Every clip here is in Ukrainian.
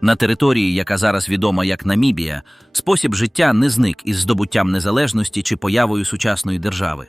На території, яка зараз відома як Намібія, спосіб життя не зник із здобуттям незалежності чи появою сучасної держави.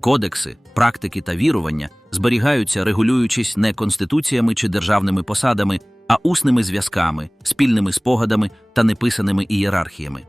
Кодекси, практики та вірування зберігаються, регулюючись не конституціями чи державними посадами, а усними зв'язками, спільними спогадами та неписаними ієрархіями.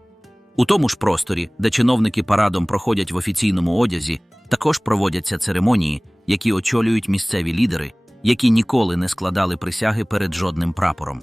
У тому ж просторі, де чиновники парадом проходять в офіційному одязі, також проводяться церемонії, які очолюють місцеві лідери, які ніколи не складали присяги перед жодним прапором.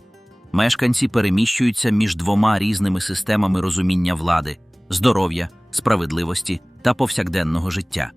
Мешканці переміщуються між двома різними системами розуміння влади, здоров'я, справедливості та повсякденного життя.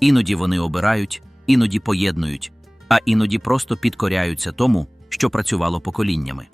Іноді вони обирають, іноді поєднують, а іноді просто підкоряються тому, що працювало поколіннями.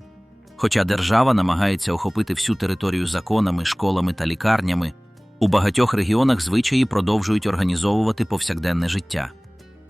Хоча держава намагається охопити всю територію законами, школами та лікарнями, у багатьох регіонах звичаї продовжують організовувати повсякденне життя.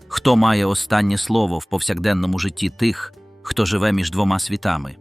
Хто має останнє слово в повсякденному житті тих, хто живе між двома світами?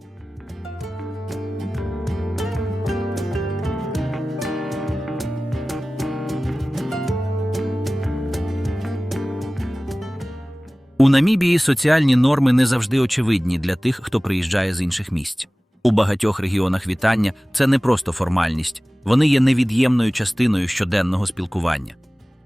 У Намібії соціальні норми не завжди очевидні для тих, хто приїжджає з інших місць. У багатьох регіонах вітання це не просто формальність, вони є невід'ємною частиною щоденного спілкування.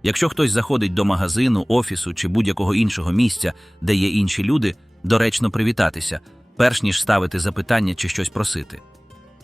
Якщо хтось заходить до магазину, офісу чи будь-якого іншого місця, де є інші люди, доречно привітатися, перш ніж ставити запитання чи щось просити.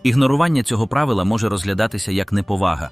Ігнорування цього правила може розглядатися як неповага,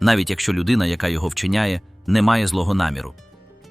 навіть якщо людина, яка його вчиняє, не має злого наміру.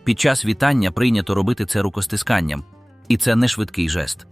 Під час вітання прийнято робити це рукостисканням, і це не швидкий жест.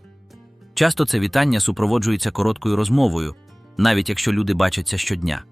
Часто це вітання супроводжується короткою розмовою, навіть якщо люди бачаться щодня.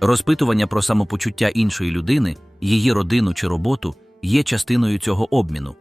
Розпитування про самопочуття іншої людини, її родину чи роботу є частиною цього обміну.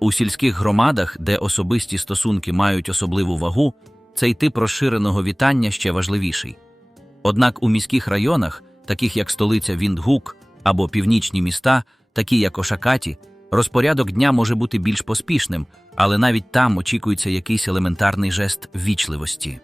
У сільських громадах, де особисті стосунки мають особливу вагу, цей тип розширеного вітання ще важливіший. Однак у міських районах, таких як столиця Віндгук або північні міста, такі як Ошакаті, розпорядок дня може бути більш поспішним, але навіть там очікується якийсь елементарний жест ввічливості.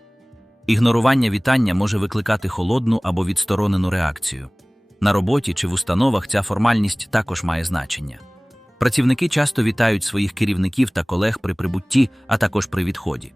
Ігнорування вітання може викликати холодну або відсторонену реакцію. На роботі чи в установах ця формальність також має значення. Працівники часто вітають своїх керівників та колег при прибутті, а також при відході.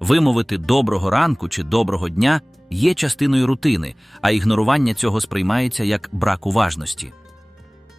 Вимовити доброго ранку чи доброго дня є частиною рутини, а ігнорування цього сприймається як брак уважності.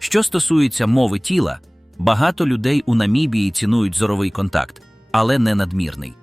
Що стосується мови тіла, багато людей у Намібії цінують зоровий контакт, але не надмірний.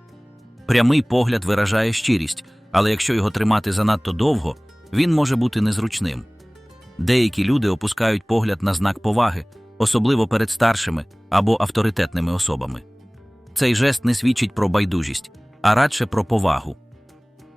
Прямий погляд виражає щирість, але якщо його тримати занадто довго, він може бути незручним. Деякі люди опускають погляд на знак поваги, особливо перед старшими або авторитетними особами. Цей жест не свідчить про байдужість, а радше про повагу.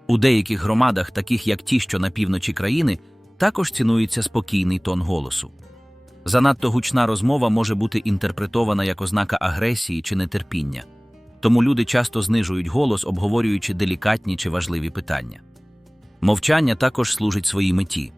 У деяких громадах, таких як ті, що на півночі країни, також цінується спокійний тон голосу. Занадто гучна розмова може бути інтерпретована як ознака агресії чи нетерпіння, тому люди часто знижують голос, обговорюючи делікатні чи важливі питання. Мовчання також служить своїй меті.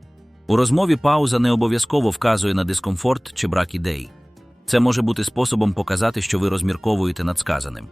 У розмові пауза не обов'язково вказує на дискомфорт чи брак ідей. Це може бути способом показати, що ви розмірковуєте над сказаним.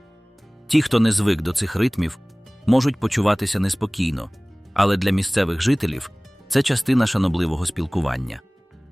Ті, хто не звик до цих ритмів, можуть почуватися неспокійно, але для місцевих жителів це частина шанобливого спілкування.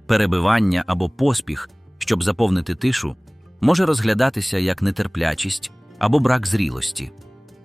Перебивання або поспіх, щоб заповнити тишу, може розглядатися як нетерплячість або брак зрілості.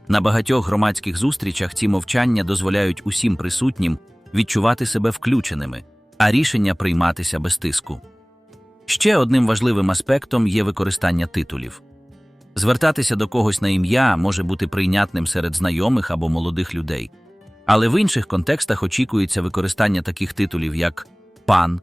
На багатьох громадських зустрічах ці мовчання дозволяють усім присутнім відчувати себе включеними, а рішення прийматися без тиску. Ще одним важливим аспектом є використання титулів. Звертатися до когось на ім'я може бути прийнятним серед знайомих або молодих людей, але в інших контекстах очікується використання таких титулів, як пан,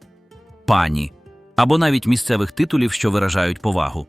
пані або навіть місцевих титулів, що виражають повагу.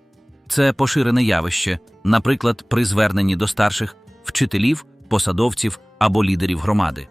Це поширене явище, наприклад, при зверненні до старших вчителів, посадовців або лідерів громади.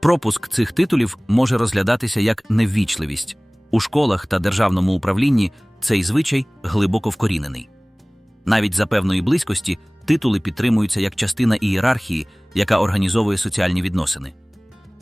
Пропуск цих титулів може розглядатися як неввічливість. У школах та державному управлінні цей звичай глибоко вкорінений. Навіть за певної близькості титули підтримуються як частина ієрархії, яка організовує соціальні відносини.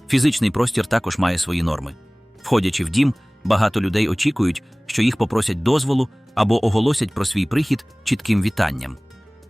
Фізичний простір також має свої норми. Входячи в дім, багато людей очікують, що їх попросять дозволу або оголосять про свій прихід чітким вітанням.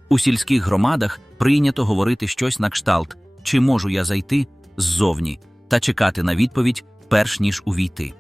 У сільських громадах прийнято говорити щось на кшталт, чи можу я зайти ззовні та чекати на відповідь, перш ніж увійти.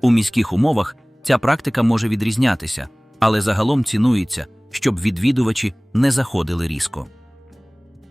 У міських умовах ця практика може відрізнятися, але загалом цінується, щоб відвідувачі не заходили різко.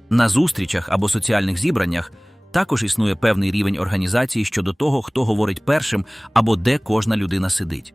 На зустрічах або соціальних зібраннях також існує певний рівень організації щодо того, хто говорить першим або де кожна людина сидить.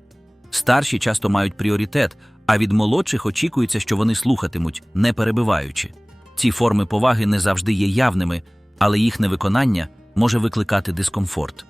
Старші часто мають пріоритет, а від молодших очікується, що вони слухатимуть, не перебиваючи. Ці форми поваги не завжди є явними, але їх невиконання може викликати дискомфорт.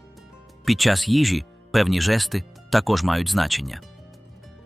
Під час їжі певні жести також мають значення.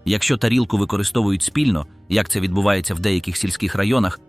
Якщо тарілку використовують спільно, як це відбувається в деяких сільських районах,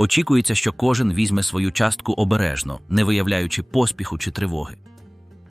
очікується, що кожен візьме свою частку обережно, не виявляючи поспіху чи тривоги.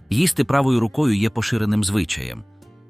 Їсти правою рукою є поширеним звичаєм,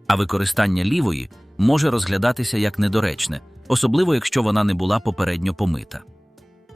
а використання лівої може розглядатися як недоречне, особливо якщо вона не була попередньо помита.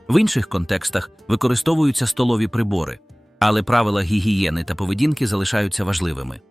В інших контекстах використовуються столові прибори, але правила гігієни та поведінки залишаються важливими.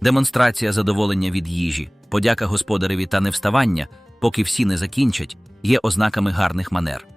Демонстрація задоволення від їжі, подяка господареві та невставання, поки всі не закінчать, є ознаками гарних манер.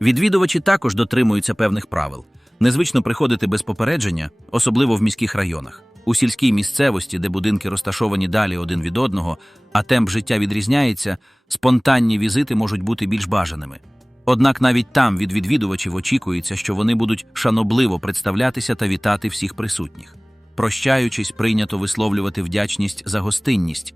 Відвідувачі також дотримуються певних правил. Незвично приходити без попередження, особливо в міських районах. У сільській місцевості, де будинки розташовані далі один від одного, а темп життя відрізняється, спонтанні візити можуть бути більш бажаними. Однак навіть там від відвідувачів очікується, що вони будуть шанобливо представлятися та вітати всіх присутніх. Прощаючись, прийнято висловлювати вдячність за гостинність,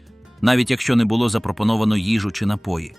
навіть якщо не було запропоновано їжу чи напої.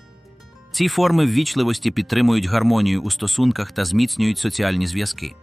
Ці форми ввічливості підтримують гармонію у стосунках та зміцнюють соціальні зв'язки.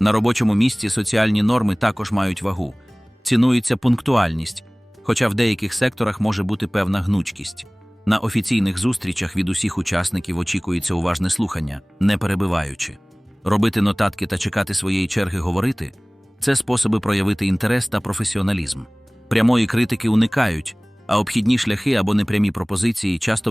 На робочому місці соціальні норми також мають вагу. Цінується пунктуальність, хоча в деяких секторах може бути певна гнучкість. На офіційних зустрічах від усіх учасників очікується уважне слухання, не перебиваючи. Робити нотатки та чекати своєї черги говорити це способи проявити інтерес та професіоналізм. Прямої критики уникають, а обхідні шляхи або непрямі пропозиції часто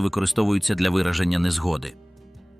використовуються для вираження незгоди.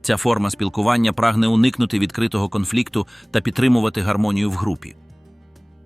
Ця форма спілкування прагне уникнути відкритого конфлікту та підтримувати гармонію в групі.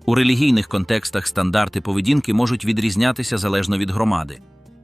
У релігійних контекстах стандарти поведінки можуть відрізнятися залежно від громади.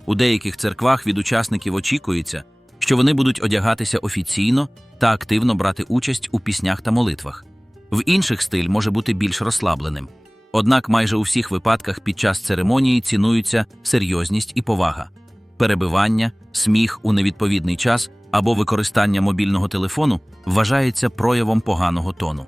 У деяких церквах від учасників очікується, що вони будуть одягатися офіційно та активно брати участь у піснях та молитвах. В інших стиль може бути більш розслабленим. Однак майже у всіх випадках під час церемонії цінуються серйозність і повага. Перебивання, сміх у невідповідний час або використання мобільного телефону вважається проявом поганого тону.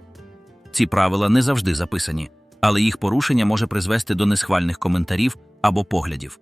Ці правила не завжди записані, але їх порушення може призвести до несхвальних коментарів або поглядів.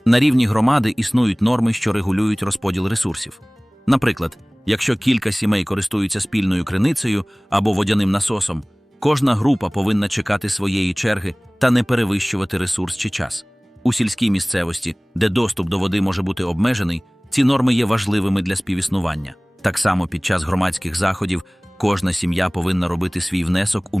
На рівні громади існують норми, що регулюють розподіл ресурсів. Наприклад, якщо кілька сімей користуються спільною криницею або водяним насосом, кожна група повинна чекати своєї черги та не перевищувати ресурс чи час. У сільській місцевості, де доступ до води може бути обмежений, ці норми є важливими для співіснування. Так само під час громадських заходів кожна сім'я повинна робити свій внесок у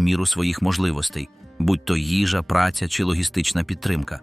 міру своїх можливостей, будь то їжа, праця чи логістична підтримка.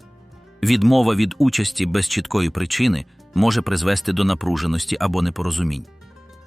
Відмова від участі без чіткої причини може призвести до напруженості або непорозумінь.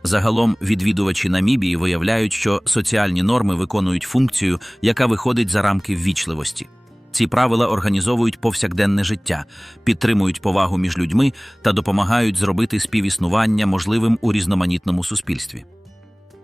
Загалом відвідувачі Намібії виявляють, що соціальні норми виконують функцію, яка виходить за рамки ввічливості. Ці правила організовують повсякденне життя, підтримують повагу між людьми та допомагають зробити співіснування можливим у різноманітному суспільстві.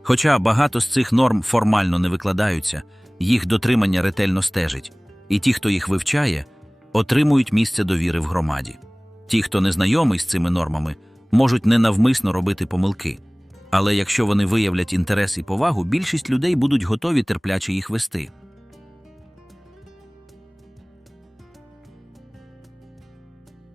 Хоча багато з цих норм формально не викладаються, їх дотримання ретельно стежить, і ті, хто їх вивчає, отримують місце довіри в громаді. Ті, хто не знайомий з цими нормами, можуть ненавмисно робити помилки. Але якщо вони виявлять інтерес і повагу, більшість людей будуть готові терпляче їх вести.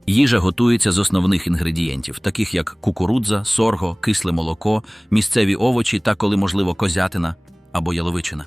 Їжа готується з основних інгредієнтів, таких як кукурудза, сорго, кисле молоко, місцеві овочі та, коли можливо, козятина або яловичина.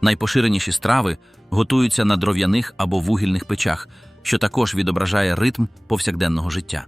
Найпоширеніші страви готуються на дров'яних або вугільних печах, що також відображає ритм повсякденного життя.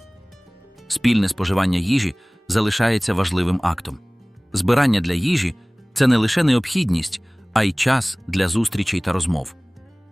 Спільне споживання їжі залишається важливим актом. Збирання для їжі це не лише необхідність, а й час для зустрічей та розмов.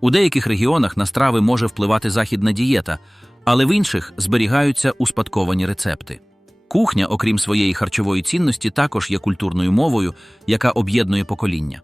У деяких регіонах на страви може впливати західна дієта, але в інших зберігаються успадковані рецепти. Кухня, окрім своєї харчової цінності, також є культурною мовою, яка об'єднує покоління.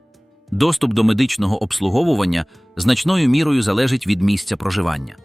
Доступ до медичного обслуговування значною мірою залежить від місця проживання.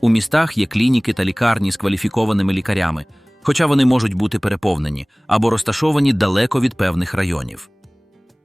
У містах є клініки та лікарні з кваліфікованими лікарями, хоча вони можуть бути переповнені або розташовані далеко від певних районів.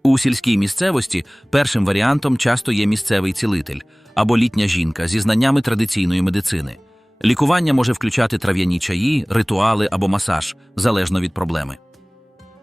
У сільській місцевості першим варіантом часто є місцевий цілитель або літня жінка зі знаннями традиційної медицини. Лікування може включати трав'яні чаї, ритуали або масаж, залежно від проблеми.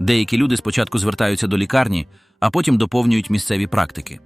Деякі люди спочатку звертаються до лікарні, а потім доповнюють місцеві практики.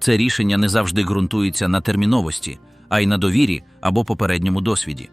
Це рішення не завжди ґрунтується на терміновості, а й на довірі або попередньому досвіді.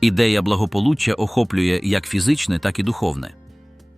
Ідея благополуччя охоплює як фізичне, так і духовне.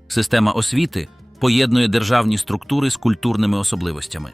Система освіти поєднує державні структури з культурними особливостями.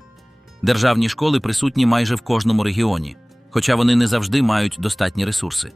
Державні школи присутні майже в кожному регіоні, хоча вони не завжди мають достатні ресурси.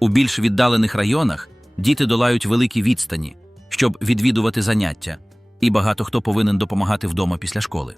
У більш віддалених районах діти долають великі відстані, щоб відвідувати заняття, і багато хто повинен допомагати вдома після школи.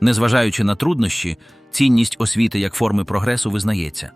Незважаючи на труднощі, цінність освіти як форми прогресу визнається.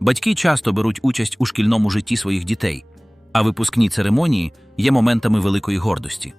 Батьки часто беруть участь у шкільному житті своїх дітей, а випускні церемонії є моментами великої гордості.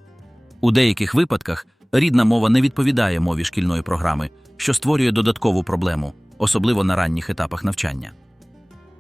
У деяких випадках рідна мова не відповідає мові шкільної програми, що створює додаткову проблему, особливо на ранніх етапах навчання.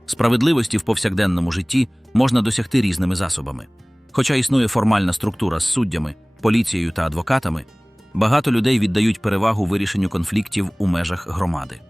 Справедливості в повсякденному житті можна досягти різними засобами. Хоча існує формальна структура з суддями, поліцією та адвокатами, багато людей віддають перевагу вирішенню конфліктів у межах громади.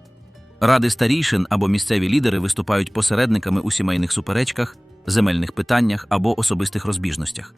Ради старійшин або місцеві лідери виступають посередниками у сімейних суперечках, земельних питаннях або особистих розбіжностях.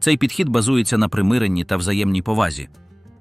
Цей підхід базується на примиренні та взаємній повазі,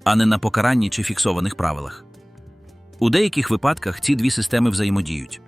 а не на покаранні чи фіксованих правилах. У деяких випадках ці дві системи взаємодіють.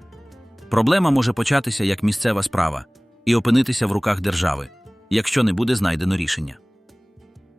Проблема може початися як місцева справа і опинитися в руках держави, якщо не буде знайдено рішення.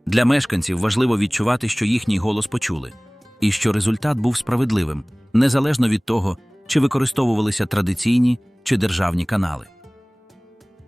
Для мешканців важливо відчувати, що їхній голос почули, і що результат був справедливим, незалежно від того, чи використовувалися традиційні чи державні канали.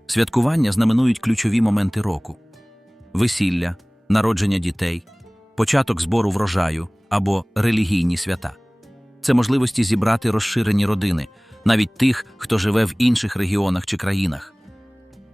Святкування знаменують ключові моменти року: весілля, народження дітей, початок збору врожаю або релігійні свята. Це можливості зібрати розширені родини, навіть тих, хто живе в інших регіонах чи країнах.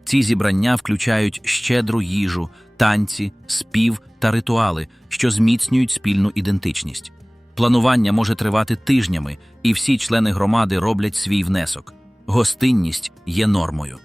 Ці зібрання включають щедру їжу, танці, спів та ритуали, що зміцнюють спільну ідентичність. Планування може тривати тижнями, і всі члени громади роблять свій внесок. Гостинність є нормою.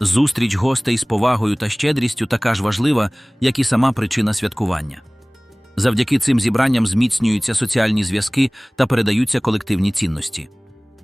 Зустріч гостей з повагою та щедрістю така ж важлива, як і сама причина святкування. Завдяки цим зібранням зміцнюються соціальні зв'язки та передаються колективні цінності.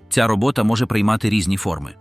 Ця робота може приймати різні форми.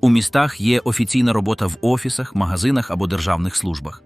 У містах є офіційна робота в офісах, магазинах або державних службах.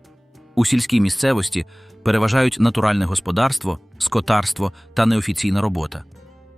У сільській місцевості переважають натуральне господарство, скотарство та неофіційна робота.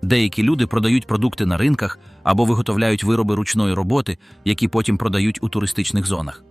Деякі люди продають продукти на ринках або виготовляють вироби ручної роботи, які потім продають у туристичних зонах.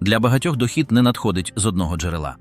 Для багатьох дохід не надходить з одного джерела.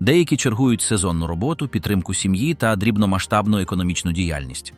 Деякі чергують сезонну роботу, підтримку сім'ї та дрібномасштабну економічну діяльність.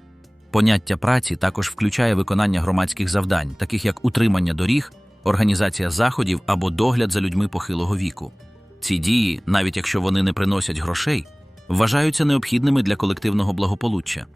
Поняття праці також включає виконання громадських завдань, таких як утримання доріг, організація заходів або догляд за людьми похилого віку. Ці дії, навіть якщо вони не приносять грошей, вважаються необхідними для колективного благополуччя.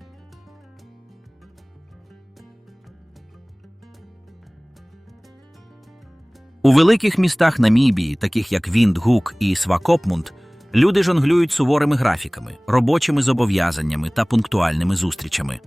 У великих містах Намібії, таких як Віндгук і Свакопмунд, люди жонглюють суворими графіками, робочими зобов'язаннями та пунктуальними зустрічами.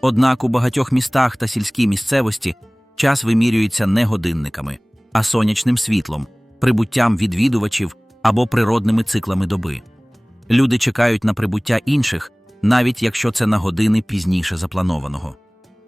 Однак у багатьох містах та сільській місцевості час вимірюється не годинниками, а сонячним світлом, прибуттям відвідувачів або природними циклами доби. Люди чекають на прибуття інших, навіть якщо це на години пізніше запланованого.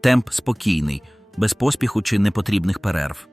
Темп спокійний, без поспіху чи непотрібних перерв.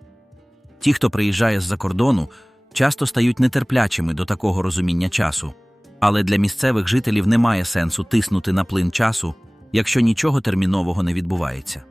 Ті, хто приїжджає з-за кордону, часто стають нетерплячими до такого розуміння часу, але для місцевих жителів немає сенсу тиснути на плин часу, якщо нічого термінового не відбувається.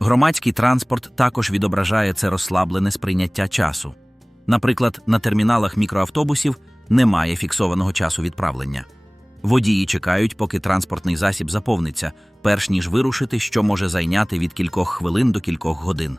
Громадський транспорт також відображає це розслаблене сприйняття часу. Наприклад, на терміналах мікроавтобусів немає фіксованого часу відправлення. Водії чекають, поки транспортний засіб заповниться, перш ніж вирушити, що може зайняти від кількох хвилин до кількох годин.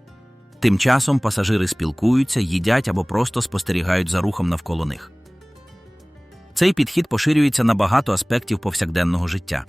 Тим часом пасажири спілкуються, їдять або просто спостерігають за рухом навколо них. Цей підхід поширюється на багато аспектів повсякденного життя.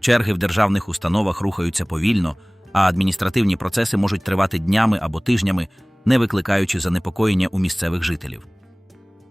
Черги в державних установах рухаються повільно, а адміністративні процеси можуть тривати днями або тижнями, не викликаючи занепокоєння у місцевих жителів.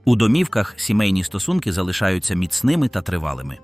У домівках сімейні стосунки залишаються міцними та тривалими.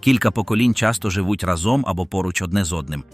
Кілька поколінь часто живуть разом або поруч одне з одним.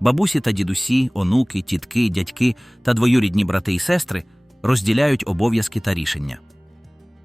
Бабусі та дідусі, онуки, тітки, дядьки та двоюрідні брати і сестри розділяють обов'язки та рішення.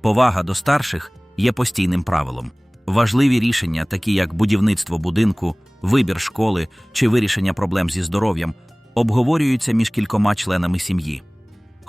Повага до старших є постійним правилом. Важливі рішення, такі як будівництво будинку, вибір школи чи вирішення проблем зі здоров'ям, обговорюються між кількома членами сім'ї.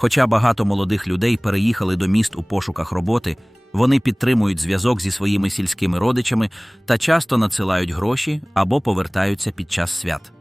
Хоча багато молодих людей переїхали до міст у пошуках роботи, вони підтримують зв'язок зі своїми сільськими родичами та часто надсилають гроші або повертаються під час свят.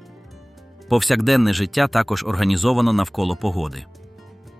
Повсякденне життя також організовано навколо погоди.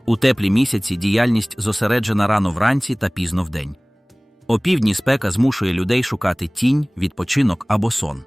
У теплі місяці діяльність зосереджена рано вранці та пізно вдень. Опівдні спека змушує людей шукати тінь, відпочинок або сон.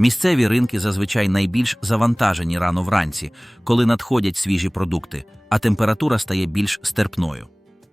Місцеві ринки зазвичай найбільш завантажені рано вранці, коли надходять свіжі продукти, а температура стає більш стерпною.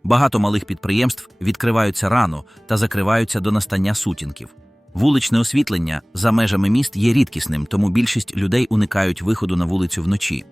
Багато малих підприємств відкриваються рано та закриваються до настання сутінків. Вуличне освітлення за межами міст є рідкісним, тому більшість людей уникають виходу на вулицю вночі.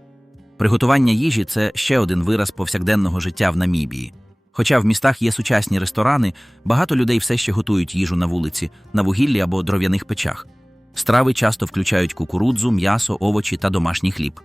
Приготування їжі це ще один вираз повсякденного життя в Намібії. Хоча в містах є сучасні ресторани, багато людей все ще готують їжу на вулиці, на вугіллі або дров'яних печах. Страви часто включають кукурудзу, м'ясо, овочі та домашній хліб.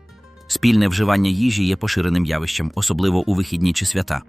Спільне вживання їжі є поширеним явищем, особливо у вихідні чи свята.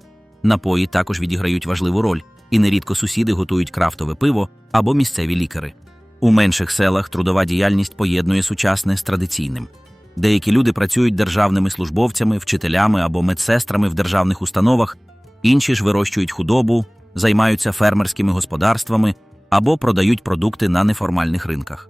Напої також відіграють важливу роль, і нерідко сусіди готують крафтове пиво або місцеві лікари. У менших селах трудова діяльність поєднує сучасне з традиційним. Деякі люди працюють державними службовцями, вчителями або медсестрами в державних установах, інші ж вирощують худобу, займаються фермерськими господарствами або продають продукти на неформальних ринках.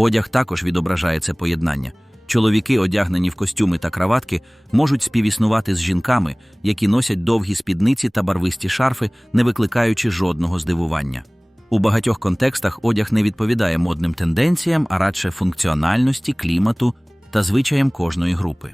Одяг також відображає це поєднання. Чоловіки, одягнені в костюми та краватки, можуть співіснувати з жінками, які носять довгі спідниці та барвисті шарфи, не викликаючи жодного здивування. У багатьох контекстах одяг не відповідає модним тенденціям, а радше функціональності, клімату та звичаям кожної групи.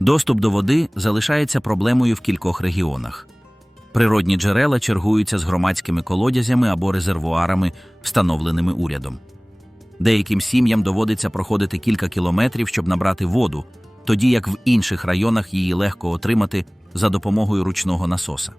Доступ до води залишається проблемою в кількох регіонах. Природні джерела чергуються з громадськими колодязями або резервуарами, встановленими урядом. Деяким сім'ям доводиться проходити кілька кілометрів, щоб набрати воду, тоді як в інших районах її легко отримати за допомогою ручного насоса.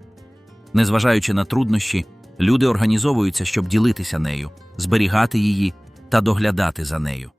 Незважаючи на труднощі, люди організовуються, щоб ділитися нею, зберігати її та доглядати за нею.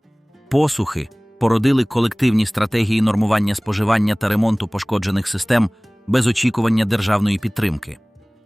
Посухи породили колективні стратегії нормування споживання та ремонту пошкоджених систем без очікування державної підтримки.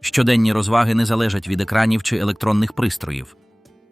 Щоденні розваги не залежать від екранів чи електронних пристроїв.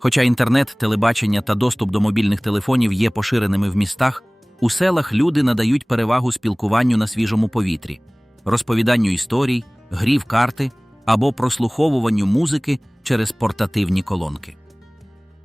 Хоча інтернет, телебачення та доступ до мобільних телефонів є поширеними в містах, у селах люди надають перевагу спілкуванню на свіжому повітрі, розповіданню історій, грі в карти або прослуховуванню музики через портативні колонки.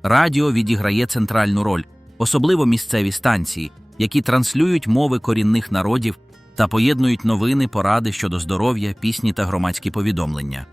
Радіо відіграє центральну роль, особливо місцеві станції, які транслюють мови корінних народів та поєднують новини, поради щодо здоров'я, пісні та громадські повідомлення.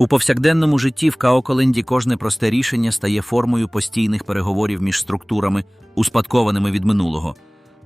У повсякденному житті в Каоколенді кожне просте рішення стає формою постійних переговорів між структурами, успадкованими від минулого,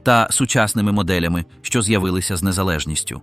та сучасними моделями, що з'явилися з незалежністю.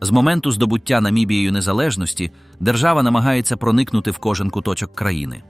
З моменту здобуття Намібією незалежності держава намагається проникнути в кожен куточок країни.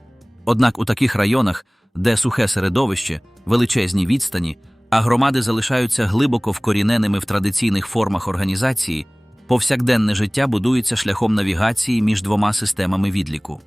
Однак у таких районах, де сухе середовище, величезні відстані, а громади залишаються глибоко вкоріненими в традиційних формах організації, повсякденне життя будується шляхом навігації між двома системами відліку.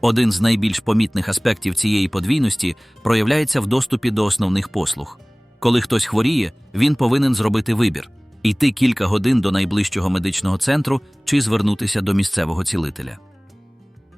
Один з найбільш помітних аспектів цієї подвійності проявляється в доступі до основних послуг. Коли хтось хворіє, він повинен зробити вибір йти кілька годин до найближчого медичного центру чи звернутися до місцевого цілителя.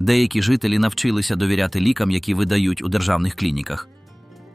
Деякі жителі навчилися довіряти лікам, які видають у державних клініках,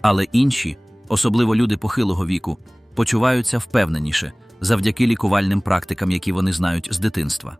але інші, особливо люди похилого віку, почуваються впевненіше завдяки лікувальним практикам, які вони знають з дитинства.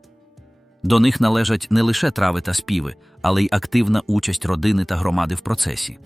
До них належать не лише трави та співи, але й активна участь родини та громади в процесі.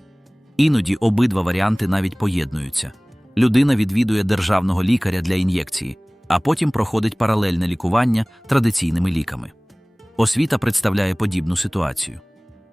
Іноді обидва варіанти навіть поєднуються. Людина відвідує державного лікаря для ін'єкції, а потім проходить паралельне лікування традиційними ліками. Освіта представляє подібну ситуацію.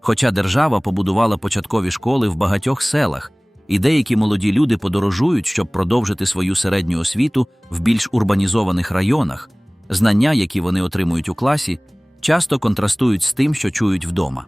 Хоча держава побудувала початкові школи в багатьох селах, і деякі молоді люди подорожують, щоб продовжити свою середню освіту в більш урбанізованих районах, знання, які вони отримують у класі, часто контрастують з тим, що чують вдома.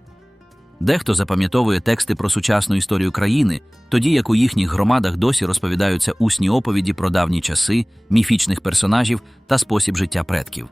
Дехто запам'ятовує тексти про сучасну історію країни, тоді як у їхніх громадах досі розповідаються усні оповіді про давні часи, міфічних персонажів та спосіб життя предків.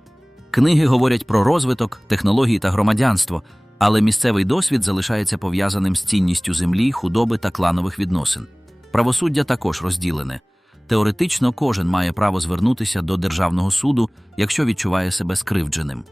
Книги говорять про розвиток, технології та громадянство, але місцевий досвід залишається пов'язаним з цінністю землі, худоби та кланових відносин. Правосуддя також розділене. Теоретично кожен має право звернутися до державного суду, якщо відчуває себе скривдженим.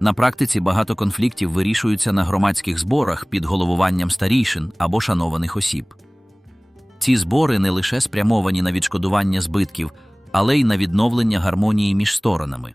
На практиці багато конфліктів вирішуються на громадських зборах під головуванням старійшин або шанованих осіб. Ці збори не лише спрямовані на відшкодування збитків, але й на відновлення гармонії між сторонами.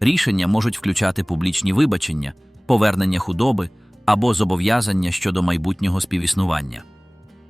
Рішення можуть включати публічні вибачення, повернення худоби або зобов'язання щодо майбутнього співіснування.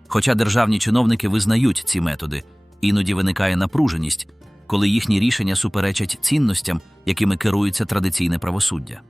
Хоча державні чиновники визнають ці методи, іноді виникає напруженість, коли їхні рішення суперечать цінностям, якими керується традиційне правосуддя.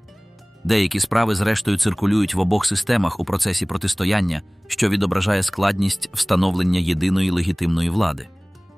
Деякі справи, зрештою, циркулюють в обох системах у процесі протистояння, що відображає складність встановлення єдиної легітимної влади.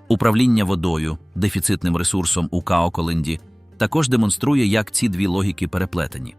Управління водою, дефіцитним ресурсом у Каоколенді, також демонструє, як ці дві логіки переплетені.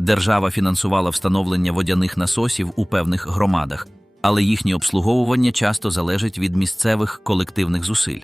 Держава фінансувала встановлення водяних насосів у певних громадах, але їхнє обслуговування часто залежить від місцевих колективних зусиль.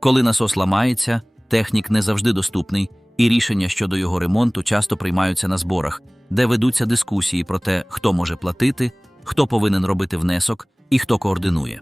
Коли насос ламається, технік не завжди доступний, і рішення щодо його ремонту часто приймаються на зборах, де ведуться дискусії про те, хто може платити, хто повинен робити внесок і хто координує.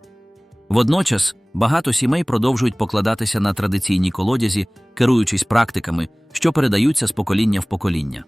Водночас багато сімей продовжують покладатися на традиційні колодязі, керуючись практиками, що передаються з покоління в покоління.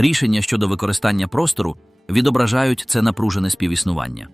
Рішення щодо використання простору відображають це напружене співіснування.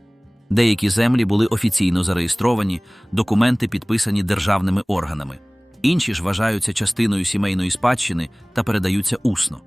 Деякі землі були офіційно зареєстровані, документи підписані державними органами, інші ж вважаються частиною сімейної спадщини та передаються усно.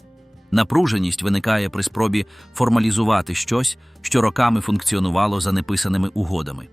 Напруженість виникає при спробі формалізувати щось, що роками функціонувало за неписаними угодами.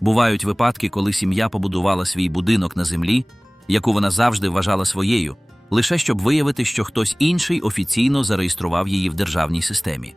Бувають випадки, коли сім'я побудувала свій будинок на землі, яку вона завжди вважала своєю, лише щоб виявити, що хтось інший офіційно зареєстрував її в державній системі.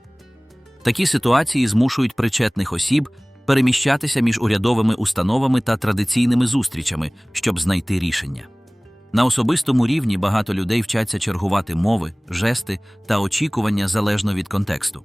Такі ситуації змушують причетних осіб переміщатися між урядовими установами та традиційними зустрічами, щоб знайти рішення. На особистому рівні багато людей вчаться чергувати мови, жести та очікування залежно від контексту.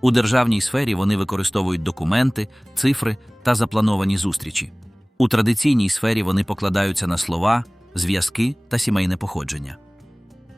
У державній сфері вони використовують документи, цифри та заплановані зустрічі. У традиційній сфері вони покладаються на слова, зв'язки та сімейне походження.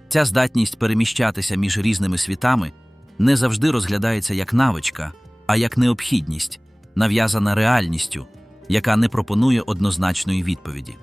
Ця здатність переміщатися між різними світами не завжди розглядається як навичка, а як необхідність, нав'язана реальністю, яка не пропонує однозначної відповіді.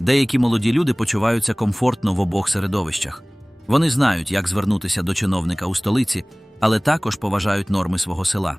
Деякі молоді люди почуваються комфортно в обох середовищах. Вони знають, як звернутися до чиновника у столиці, але також поважають норми свого села.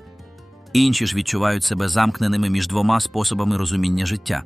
Інші ж відчувають себе замкненими між двома способами розуміння життя.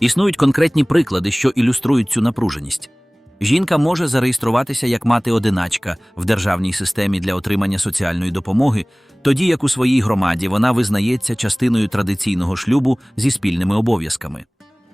Існують конкретні приклади, що ілюструють цю напруженість. Жінка може зареєструватися як мати-одиначка в державній системі для отримання соціальної допомоги, тоді як у своїй громаді вона визнається частиною традиційного шлюбу зі спільними обов'язками.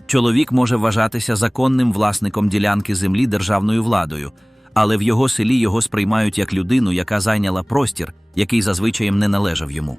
Чоловік може вважатися законним власником ділянки землі державною владою, але в його селі його сприймають як людину, яка зайняла простір, який зазвичаєм не належав йому.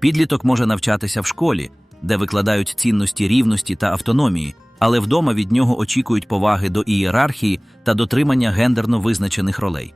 Підліток може навчатися в школі, де викладають цінності рівності та автономії, але вдома від нього очікують поваги до ієрархії та дотримання гендерно визначених ролей.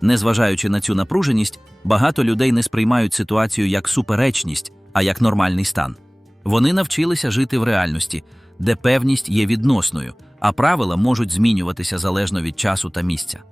Незважаючи на цю напруженість, багато людей не сприймають ситуацію як суперечність, а як нормальний стан. Вони навчилися жити в реальності, де певність є відносною, а правила можуть змінюватися залежно від часу та місця.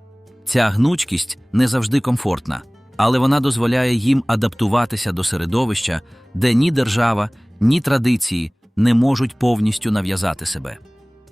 Ця гнучкість не завжди комфортна, але вона дозволяє їм адаптуватися до середовища, де ні держава, ні традиції не можуть повністю нав'язати себе.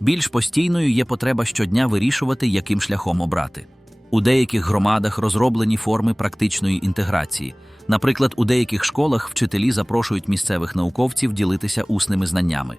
Більш постійною є потреба щодня вирішувати, яким шляхом обрати. У деяких громадах розроблені форми практичної інтеграції. Наприклад, у деяких школах вчителі запрошують місцевих науковців ділитися усними знаннями.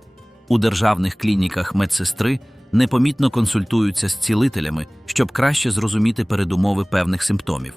У державних клініках медсестри непомітно консультуються з цілителями, щоб краще зрозуміти передумови певних симптомів.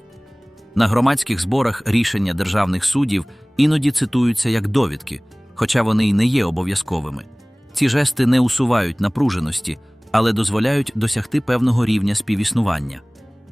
На громадських зборах рішення державних суддів іноді цитуються як довідки, хоча вони й не є обов'язковими. Ці жести не усувають напруженості, але дозволяють досягти певного рівня співіснування.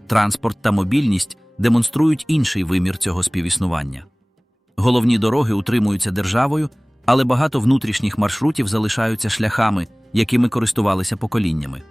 Транспорт та мобільність демонструють інший вимір цього співіснування. Головні дороги утримуються державою, але багато внутрішніх маршрутів залишаються шляхами, якими користувалися поколіннями.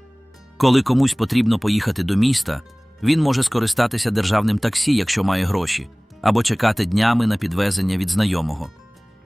Коли комусь потрібно поїхати до міста, він може скористатися державним таксі, якщо має гроші, або чекати днями на підвезення від знайомого.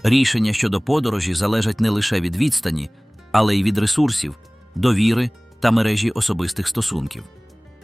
Рішення щодо подорожі залежать не лише від відстані, але й від ресурсів, довіри та мережі особистих стосунків.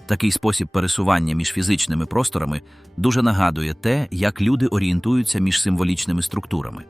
Такий спосіб пересування між фізичними просторами дуже нагадує те, як люди орієнтуються між символічними структурами.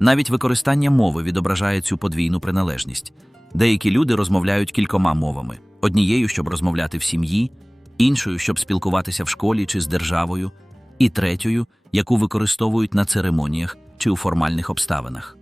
Навіть використання мови відображає цю подвійну приналежність. Деякі люди розмовляють кількома мовами: однією, щоб розмовляти в сім'ї, іншою, щоб спілкуватися в школі чи з державою, і третьою, яку використовують на церемоніях чи у формальних обставинах.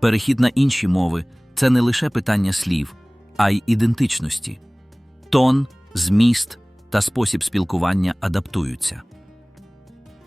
Перехід на інші мови це не лише питання слів, а й ідентичності. Тон, зміст та спосіб спілкування адаптуються.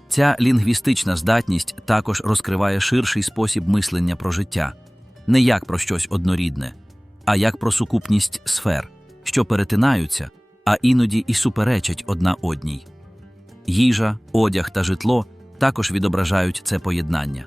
Ця лінгвістична здатність також розкриває ширший спосіб мислення про життя, не як про щось однорідне, а як про сукупність сфер, що перетинаються, а іноді і суперечать одна одній. Їжа, одяг та житло також відображають це поєднання.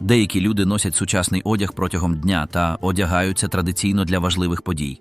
Деякі люди носять сучасний одяг протягом дня та одягаються традиційно для важливих подій.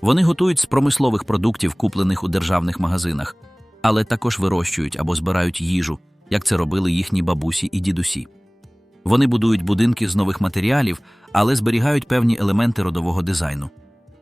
Вони готують з промислових продуктів, куплених у державних магазинах, але також вирощують або збирають їжу, як це робили їхні бабусі і дідусі. Вони будують будинки з нових матеріалів, але зберігають певні елементи родового дизайну.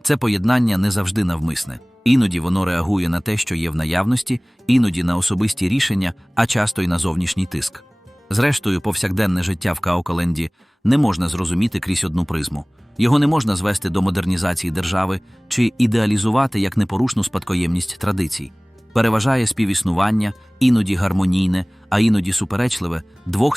Це поєднання не завжди навмисне. Іноді воно реагує на те, що є в наявності, іноді на особисті рішення, а часто й на зовнішній тиск. Зрештою, повсякденне життя в Каукаленді не можна зрозуміти крізь одну призму. Його не можна звести до модернізації держави чи ідеалізувати як непорушну спадкоємність традицій. Переважає співіснування, іноді гармонійне, а іноді суперечливе двох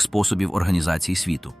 способів організації світу.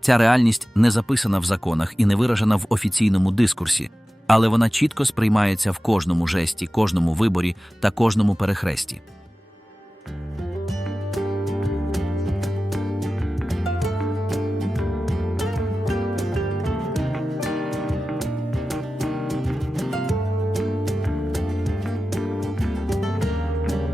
Ця реальність не записана в законах і не виражена в офіційному дискурсі, але вона чітко сприймається в кожному жесті, кожному виборі та кожному перехресті.